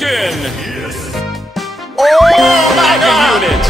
Chicken! Oh my Mega Unit!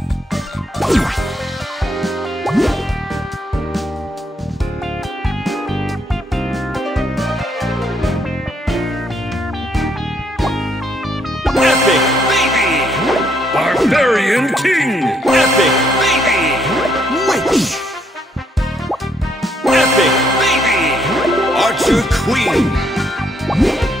Archer Queen!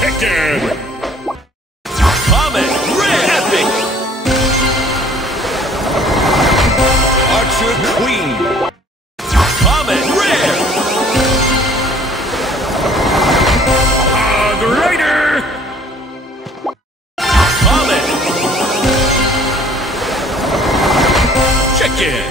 Chicken!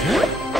What?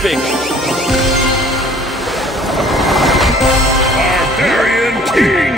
perfect! Barbarian King!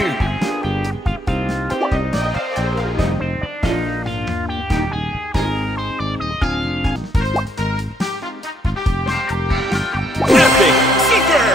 Epic! Super!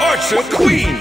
Archer Queen!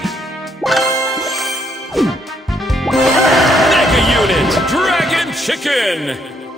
Mega Unit! Dragon Chicken!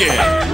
耶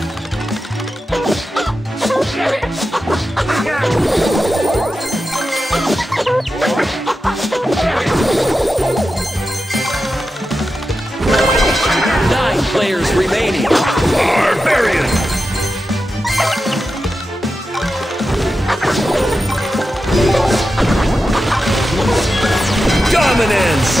tournament ends.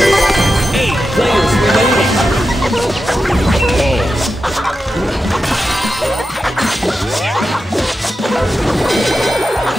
Eight players remaining.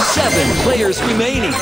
Seven players remaining.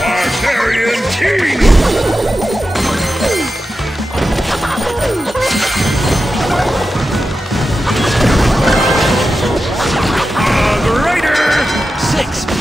Barbarian King!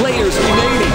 players remaining.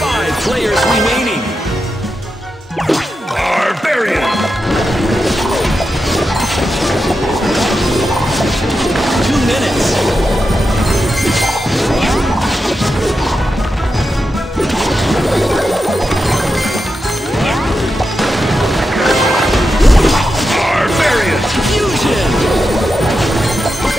Five players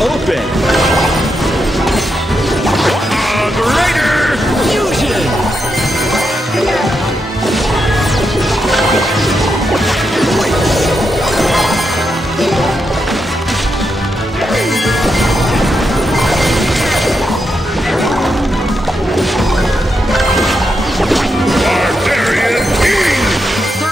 open.